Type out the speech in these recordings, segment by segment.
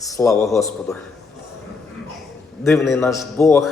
Слава Господу! Дивний наш Бог,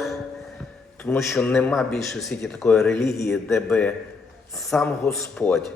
тому що нема більше в світі такої релігії, де би сам Господь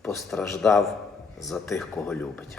постраждав за тих, кого любить.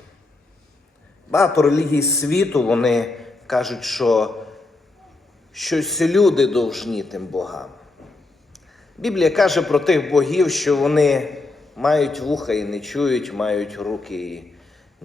Багато релігій світу вони кажуть, що щось люди довжні тим богам. Біблія каже про тих богів, що вони мають вуха і не чують, мають руки і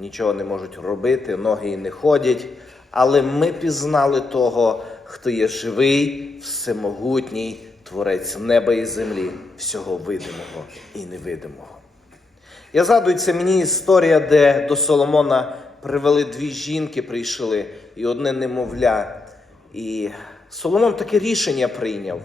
нічого не можуть робити, ноги не ходять. Але ми пізнали того, хто є живий, всемогутній, творець неба і землі, всього видимого і невидимого. Я згадую, це мені історія, де до Соломона привели дві жінки, прийшли, і одне немовля. І Соломон таке рішення прийняв.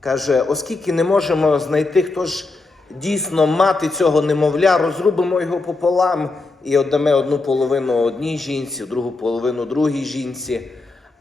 Каже, оскільки не можемо знайти, хто ж дійсно мати цього немовля, розрубимо його пополам і віддамо одну половину одній жінці, другу половину другій жінці.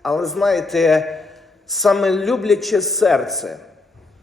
Але знаєте, саме любляче серце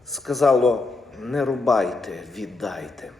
сказало: не рубайте, віддайте.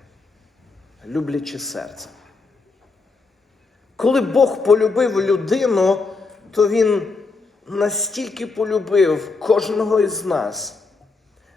Любляче серце. Коли Бог полюбив людину, то Він настільки полюбив кожного із нас.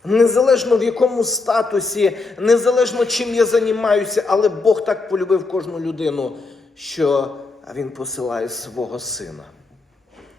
Незалежно в якому статусі, незалежно чим я займаюся, але Бог так полюбив кожну людину, що Він посилає свого сина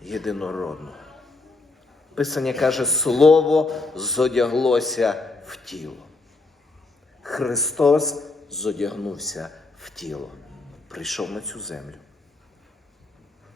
єдинородного. Писання каже, слово зодяглося в тіло. Христос зодягнувся в тіло, прийшов на цю землю.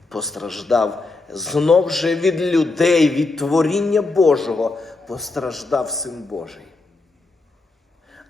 Постраждав знов же від людей, від творіння Божого, постраждав Син Божий.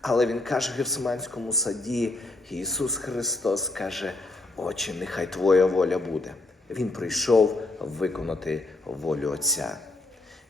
Але Він каже в Гефсиманському саді, Ісус Христос каже, Отче, нехай Твоя воля буде. Він прийшов виконати волю Отця.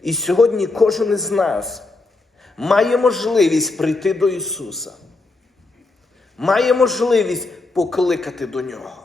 І сьогодні кожен із нас має можливість прийти до Ісуса, має можливість покликати до Нього.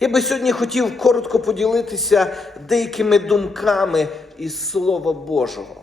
Я би сьогодні хотів коротко поділитися деякими думками із Слова Божого.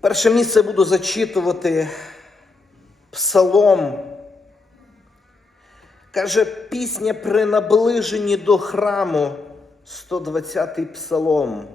Перше місце буду зачитувати Псалом. Каже, пісня при наближенні до храму, 120-й псалом.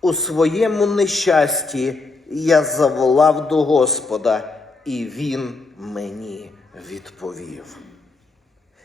У своєму нещасті я заволав до Господа, і Він мені відповів.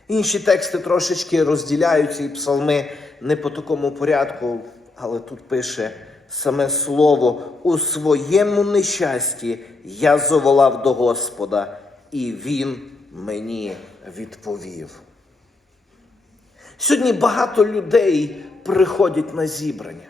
Інші тексти трошечки розділяють ці псалми не по такому порядку, але тут пише саме слово: у своєму нещасті я заволав до Господа, і Він мені відповів. Сьогодні багато людей приходять на зібрання.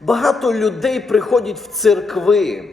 Багато людей приходять в церкви.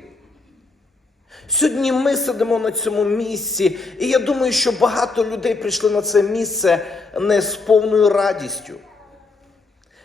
Сьогодні ми сидимо на цьому місці, і я думаю, що багато людей прийшли на це місце не з повною радістю.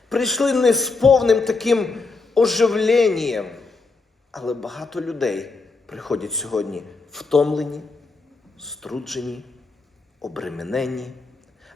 Прийшли не з повним таким оживленням. Але багато людей приходять сьогодні втомлені, струджені, обременені.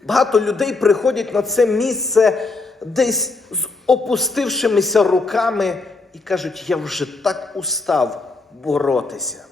Багато людей приходять на це місце десь з опустившимися руками і кажуть, я вже так устав боротися.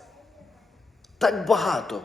Так багато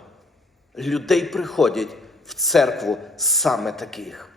людей приходять в церкву саме таких.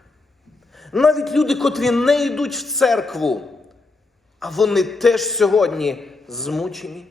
Навіть люди, котрі не йдуть в церкву, а вони теж сьогодні змучені,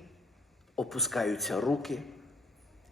опускаються руки.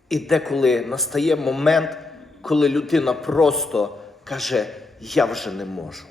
І деколи настає момент, коли людина просто каже, я вже не можу.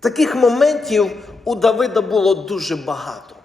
Таких моментів у Давида було дуже багато.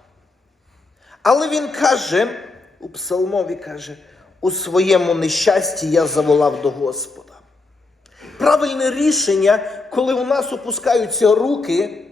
Але він каже, у псалмові каже, у своєму нещасті я заволав до Господа. Правильне рішення, коли у нас опускаються руки,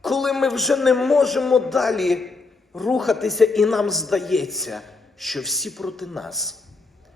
коли ми вже не можемо далі рухатися, і нам здається, що всі проти нас,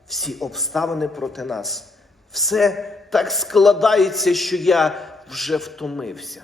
всі обставини проти нас, все так складається, що я вже втомився.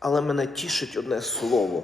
Але мене тішить одне слово.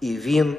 І він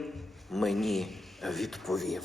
мені відповів.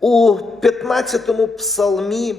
У 15-му псалмі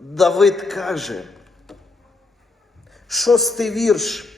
Давид каже, шостий вірш.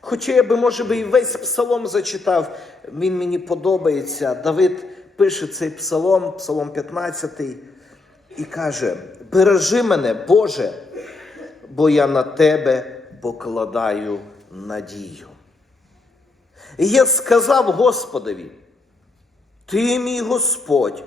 Хоча я би, може би, і весь псалом зачитав, він мені подобається. Давид пише цей псалом, псалом 15, і каже: Бережи мене, Боже, бо я на тебе покладаю надію. І я сказав Господові, ти мій Господь,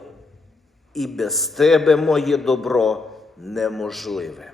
і без тебе моє добро неможливе.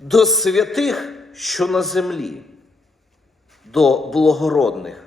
До святих, що на землі, до благородних,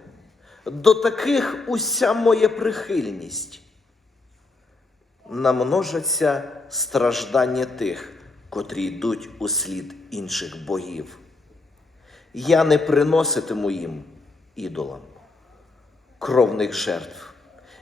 до таких уся моя прихильність. Намножаться страждання тих, котрі йдуть у слід інших богів. Я не приноситиму їм ідолам кровних жертв,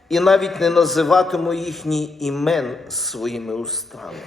і навіть не називатиму їхній імен своїми устами.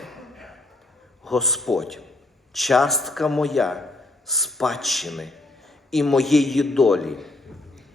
Господь, частка моя спадщини і моєї долі,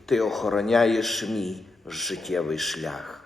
ти охороняєш мій життєвий шлях.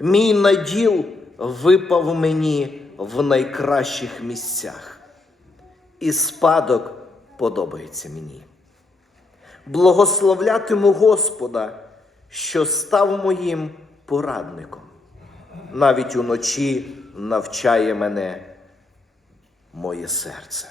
Мій наділ випав мені в найкращих місцях, і спадок подобається мені. Благословлятиму Господа, що став моїм порадником. Навіть уночі навчає мене моє серце.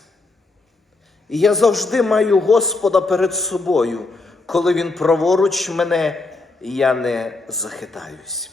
І я завжди маю Господа перед собою, коли Він праворуч мене, я не захитаюсь.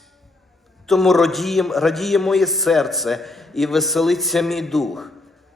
Тому радіє, радіє моє серце і веселиться мій дух,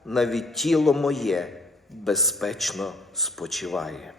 навіть тіло моє безпечно спочиває.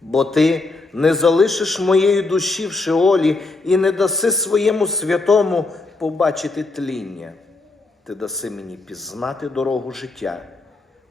Бо ти не залишиш моєї душі в шеолі і не даси своєму святому побачити тління. Ти даси мені пізнати дорогу життя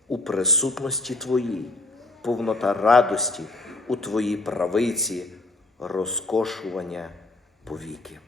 у присутності Твоїй, повнота радості у Твоїй правиці, розкошування повіки.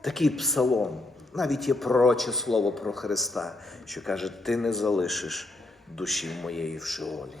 Такий псалом, навіть є пророче слово про Христа, що каже: Ти не залишиш душі моєї в Шеолі.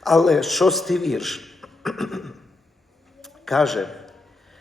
Але шостий вірш каже: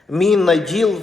мій наділ,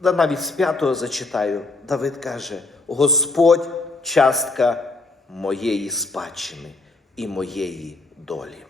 да навіть з п'ятого зачитаю, Давид каже: Господь частка моєї спадщини і моєї долі.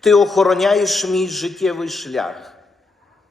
Ти охороняєш мій життєвий шлях.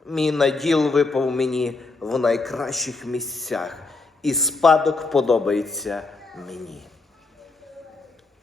Мій наділ випав мені в найкращих місцях, і спадок подобається мені.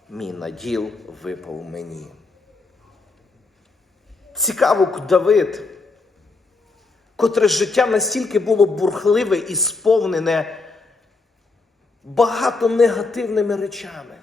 Мій наділ випав мені. Цікаво, Давид, котре життя настільки було бурхливе і сповнене багато негативними речами.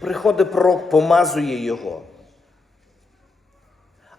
Приходить пророк, помазує його.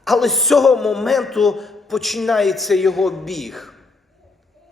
Але з цього моменту починається його біг.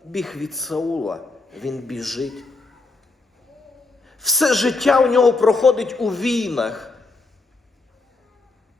Біг від Саула. Він біжить. Все життя у нього проходить у війнах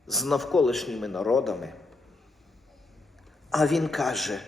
з навколишніми народами. А він каже,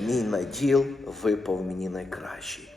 мій наділ випав мені найкращий.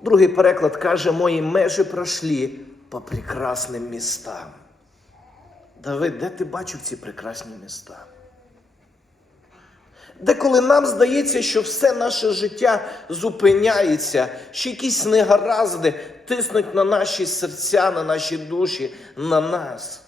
Другий переклад каже, мої межі пройшли по прекрасним містам. Давид, де ти бачив ці прекрасні міста? Деколи нам здається, що все наше життя зупиняється, що якісь негаразди тиснуть на наші серця, на наші душі, на нас.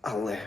Але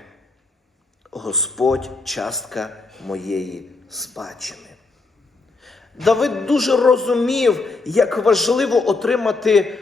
Господь частка моєї спадщини. Давид дуже розумів, як важливо отримати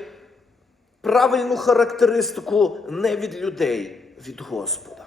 правильну характеристику не від людей, від Господа.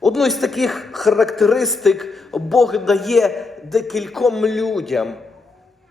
Одну із таких характеристик Бог дає декільком людям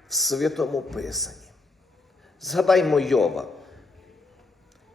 в Святому Писанні. Згадаймо Йова.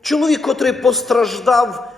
Чоловік, котрий постраждав,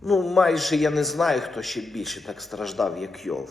ну, майже я не знаю, хто ще більше так страждав, як Йов.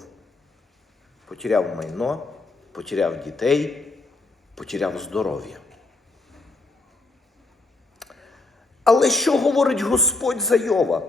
Потеряв майно, потеряв дітей, потеряв здоров'я. Але що говорить Господь за Йова?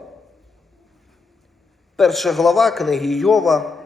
Перша глава книги Йова,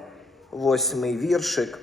восьмий віршик.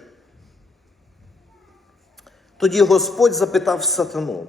Тоді Господь запитав сатану,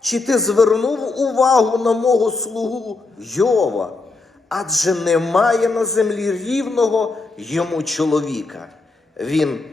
чи ти звернув увагу на мого слугу Йова, адже немає на землі рівного йому чоловіка. Він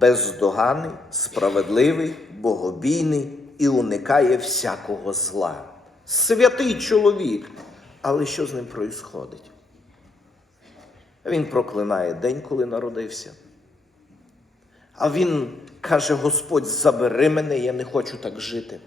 бездоганний, справедливий, богобійний і уникає всякого зла. Святий чоловік. Але що з ним проїсходить? Він проклинає день, коли народився. А він каже: Господь, забери мене, я не хочу так жити.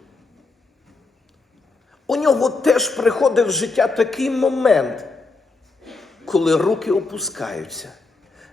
У нього теж приходить в життя такий момент, коли руки опускаються.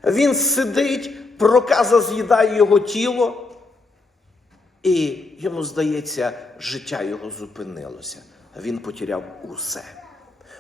Він сидить, проказа з'їдає його тіло, і йому здається, життя його зупинилося. Він потеряв усе.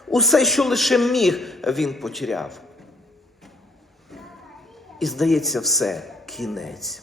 Усе, що лише міг, він потеряв. І здається, все, кінець.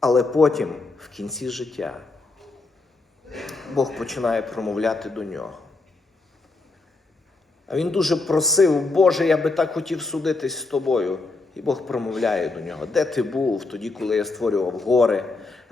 Але потім, в кінці життя, Бог починає промовляти до нього. А він дуже просив, Боже, я би так хотів судитись з тобою. І Бог промовляє до нього, де ти був тоді, коли я створював гори,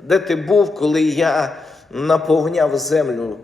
де ти був, коли я наповняв землю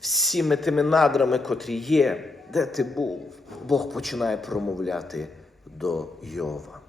всіми тими надрами, котрі є, де ти був? Бог починає промовляти до Йова.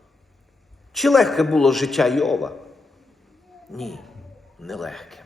Чи легке було життя Йова? Ні, не легке.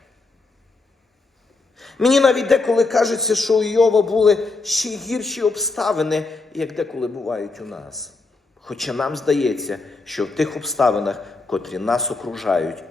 Мені навіть деколи кажеться, що у Йова були ще гірші обставини, як деколи бувають у нас. Хоча нам здається, що в тих обставинах, котрі нас окружають,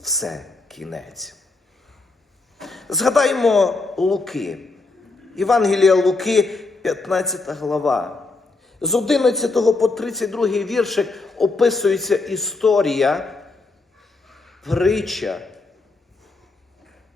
все кінець. Згадаємо Луки. Євангелія Луки, 15 глава. З 11 по 32 віршик описується історія, притча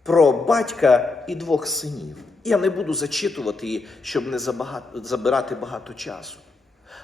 про батька і двох синів. Я не буду зачитувати її, щоб не забирати багато часу.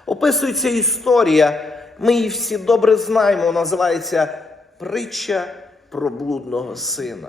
Описується історія, ми її всі добре знаємо, називається Притча про блудного сина.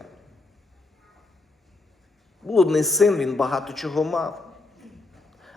Блудний син, він багато чого мав.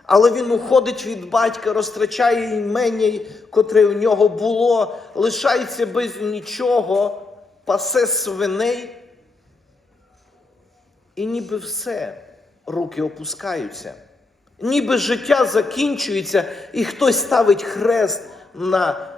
Але він уходить від батька, розтрачає імення, котре у нього було, лишається без нічого, пасе свиней. І ніби все, руки опускаються, ніби життя закінчується, і хтось ставить хрест на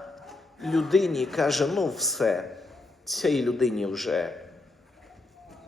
людині і каже: ну все, цій людині вже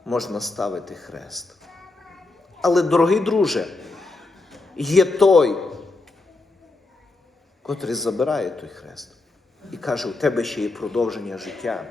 можна ставити хрест. Але, дорогий друже, є той, котрий забирає той хрест і каже, у тебе ще є продовження життя.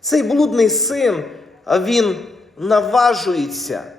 Цей блудний син, а він наважується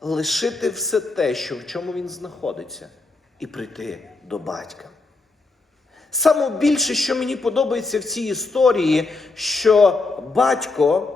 лишити все те, що в чому він знаходиться, і прийти до батька. Саме більше, що мені подобається в цій історії, що батько.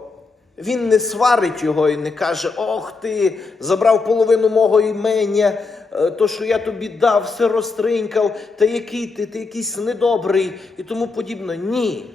Він не сварить його і не каже: Ох ти, забрав половину мого імення, е, то, що я тобі дав, все розтринькав, та який ти, ти якийсь недобрий і тому подібне. Ні.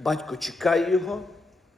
Батько чекає його,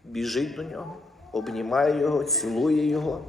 біжить до нього, обнімає його, цілує його,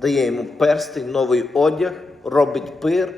дає йому перстень, новий одяг, робить пир,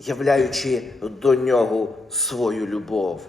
являючи до нього свою любов.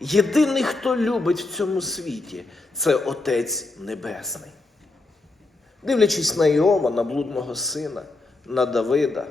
Єдиний, хто любить в цьому світі, це Отець Небесний. Дивлячись на Іова, на блудного сина, на Давида,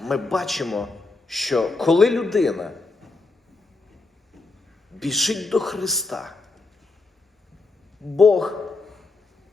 ми бачимо, що коли людина біжить до Христа, Бог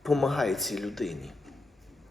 допомагає цій людині.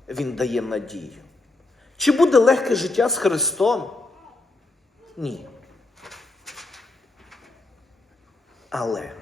Він дає надію. Чи буде легке життя з Христом? Ні. Але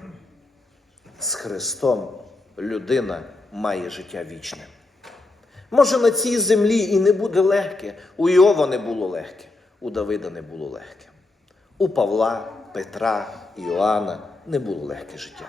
з Христом людина має життя вічне. Може, на цій землі і не буде легке. У Іова не було легке, у Давида не було легке. У Павла, Петра, Іоанна не було легке життя.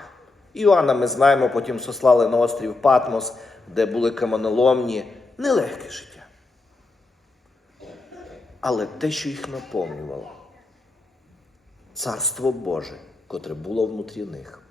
Іоанна, ми знаємо, потім сослали на острів Патмос, де були каменоломні, нелегке життя. Але те, що їх наповнювало, Царство Боже, котре було внутрі них,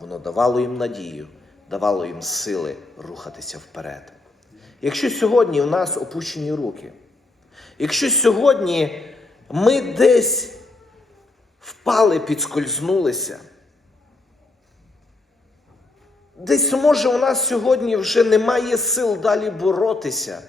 воно давало їм надію, давало їм сили рухатися вперед. Якщо сьогодні у нас опущені руки, якщо сьогодні ми десь впали, підскользнулися, десь, може, у нас сьогодні вже немає сил далі боротися,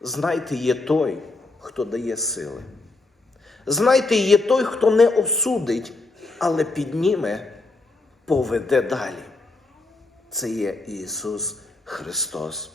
знайте, є той, хто дає сили. Знайте, є той, хто не осудить, але підніме, поведе далі. Це є Ісус Христос.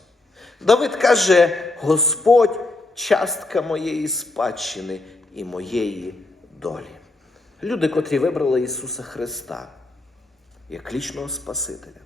Давид каже: Господь частка моєї спадщини і моєї долі. Люди, котрі вибрали Ісуса Христа як лічного Спасителя,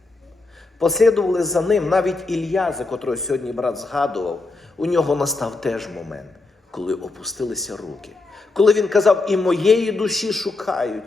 послідували за ним навіть Ілля, за котрого сьогодні брат згадував, у нього настав теж момент, коли опустилися руки. Коли він казав, і моєї душі шукають,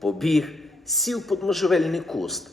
побіг, сів під можжевельний куст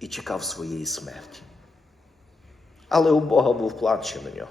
і чекав своєї смерті. Але у Бога був план ще на нього.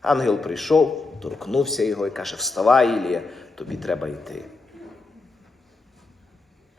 Ангел прийшов, торкнувся його і каже: Вставай, Ілія, тобі треба йти.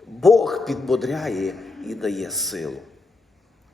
Бог підбодряє і дає силу,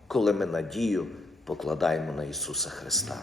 коли ми надію покладаємо на Ісуса Христа.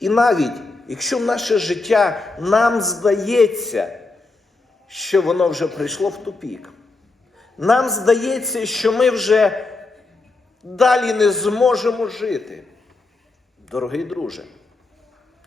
І навіть якщо наше життя нам здається, що воно вже прийшло в тупік, нам здається, що ми вже далі не зможемо жити. Дорогий друже,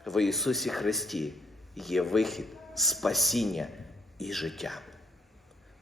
в Ісусі Христі є вихід, спасіння і життя.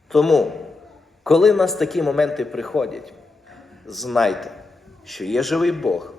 Тому, коли в нас такі моменти приходять, знайте, що є живий Бог.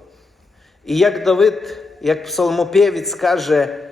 І як Давид, як псалмопєвець каже,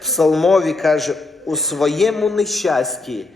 псалмові каже, у своєму нещасті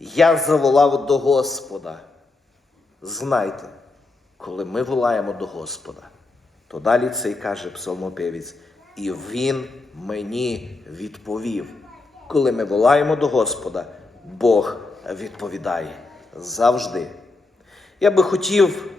я заволав до Господа. Знайте, коли ми волаємо до Господа, то далі цей каже псалмопєвець, і Він мені відповів. Коли ми волаємо до Господа, Бог відповідає завжди. Я би хотів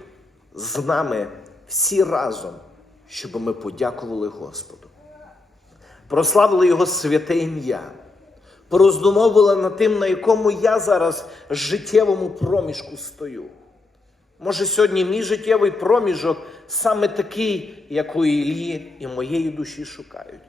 з нами всі разом, щоб ми подякували Господу, прославили Його святе ім'я, пороздумовували над тим, на якому я зараз життєвому проміжку стою. Може, сьогодні мій життєвий проміжок саме такий, як у Іллі і моєї душі шукають.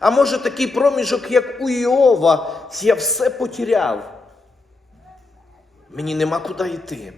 А може такий проміжок, як у Іова, я все потеряв. Мені нема куди йти.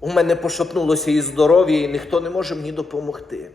У мене пошатнулося і здоров'я, і ніхто не може мені допомогти.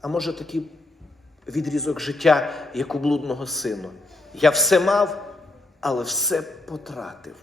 А може такий відрізок життя, як у блудного сину. Я все мав, але все потратив.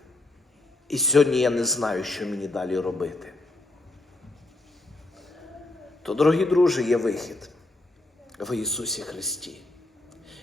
І сьогодні я не знаю, що мені далі робити. То, дорогі друзі, є вихід в Ісусі Христі.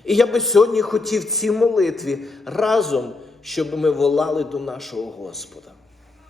І я би сьогодні хотів цій молитві разом, щоб ми волали до нашого Господа,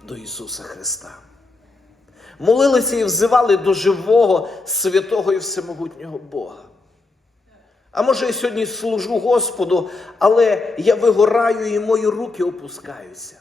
до Ісуса Христа. Молилися і взивали до живого, святого і всемогутнього Бога. А може, я сьогодні служу Господу, але я вигораю і мої руки опускаються.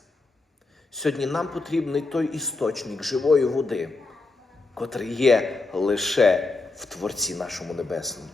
Сьогодні нам потрібний той істочник живої води, котрий є лише в Творці нашому Небесному.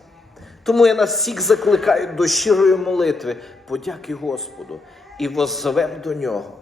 Тому я нас всіх закликаю до щирої молитви, подяки Господу і воззовем до нього.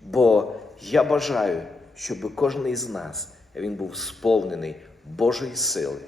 Бо я бажаю, щоб кожен із нас він був сповнений Божої сили,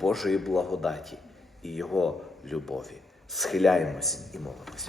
Божої благодаті і Його любові. Схиляємось і молимось.